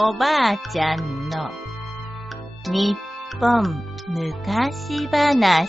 おばあちゃんの日本昔話。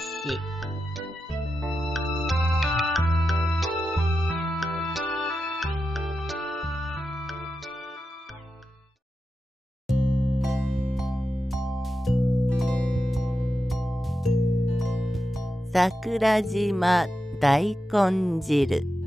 桜島大根汁。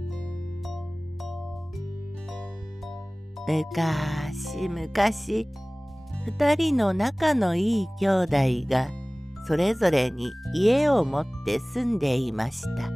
昔昔二人の仲のいい兄弟がそれぞれに家を持って住んでいました。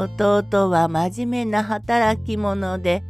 弟は真面目な働き者で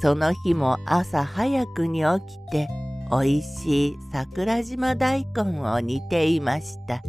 その日も朝早くに起きておいしい桜島大根を煮ていました。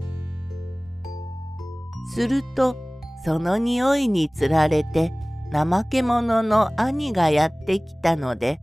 するとその匂いにつられて怠け者の兄がやってきたので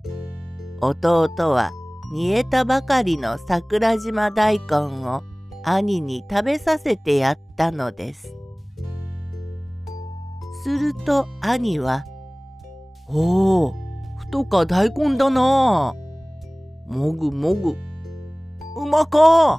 弟は煮えたばかりの桜島大根を兄に食べさせてやったのです。すると兄は「おお太か大根だな。もぐもぐうまか。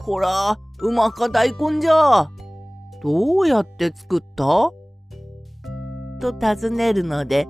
こらうまか大根じゃ。どうやって作った？と尋ねるので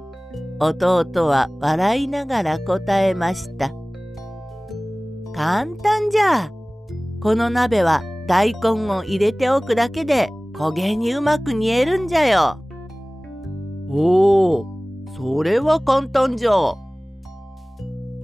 弟は笑いながら答えました。簡単じゃ。この鍋は大根を入れておくだけで焦げにうまく煮えるんじゃよ。おお、それは簡単じゃ。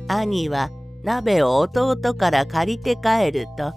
兄は鍋を弟から借りて帰ると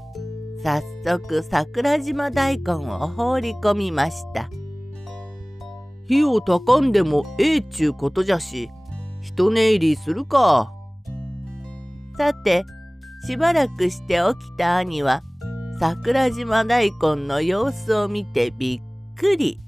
早速桜島大根を放り込みました。火をたかんでもええっちゅうことじゃし一寝入りするか。さてしばらくして起きた兄は桜島大根の様子を見てびっくり。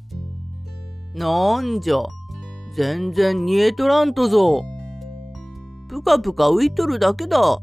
なんじゃ全然煮えとらんとぞ。ぷかぷか浮いとるだけだ。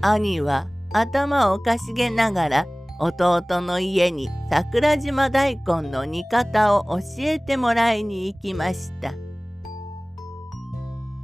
兄は頭をかしげながら弟の家に桜島大根の煮方を教えてもらいに行きました。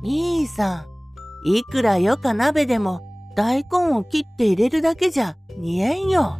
兄さん、いくらよか鍋でも大根を切って入れるだけじゃ煮えんよ。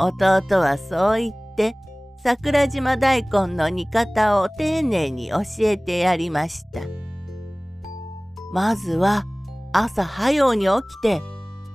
弟はそう言って桜島大根の煮方を丁寧に教えてやりました。まずは朝早うに起きて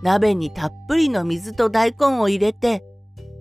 鍋にたっぷりの水と大根を入れて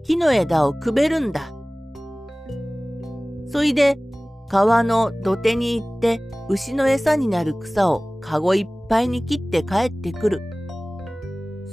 木の枝をくべるんだ。そいで川の土手に行って牛の餌になる草をかごいっぱいに切って帰ってくる。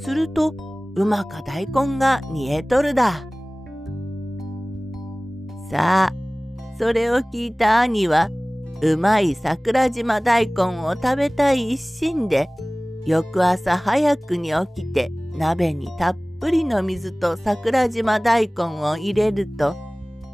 するとうまか大根が煮えとるだ。さあそれを聞いた兄はうまい桜島大根を食べたい一心で翌朝早くに起きて鍋にたっぷりの水と桜島大根を入れると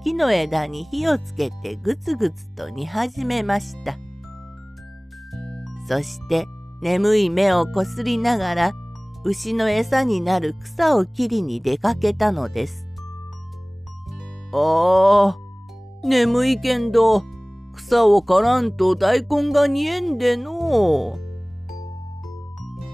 木の枝に火をつけてぐつぐつと煮始めました。そして眠い目をこすりながら牛の餌になる草を切りに出かけたのです。ああ、眠いけんど草を刈らんと大根が煮えんでのう。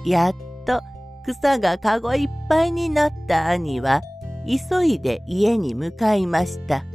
やっと草がかごいっぱいになった兄は急いで家に向かいました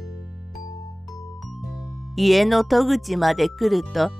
家の戸口まで来ると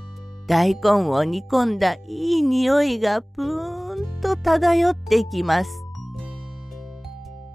大根を煮込んだいい匂いがぷーんと漂ってきます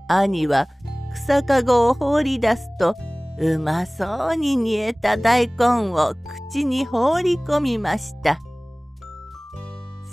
兄は草かごを放り出すとうまそうに煮えた大根を口に放り込みました。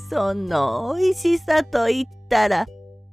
その美味しさと言ったら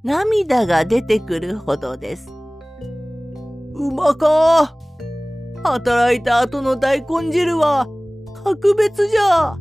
涙が出てくるほどです。うまか働いた後の大根汁は格別じゃ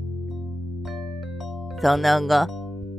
その後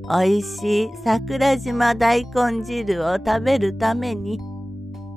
美味しい桜島大根汁を食べるために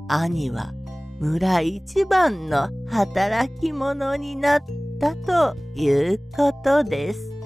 兄は村一番の働き者になったということです。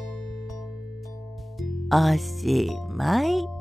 おしまい。